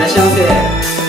来녕 하.